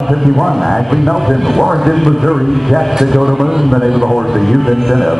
51, Ashley Melton, Warrenton, Missouri, Jack Dakota Moon, the name of the horse, the youth incentive.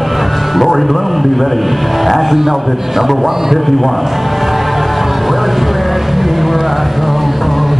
Lori Bloom, be ready. Ashley Melton, number 151. Well, you ask me where I come from.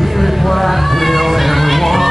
Here is what I tell everyone.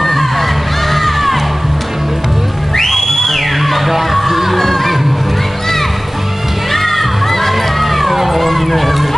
God on everything.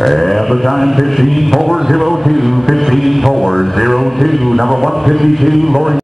At the time, 15402, 15402, number 152, Lori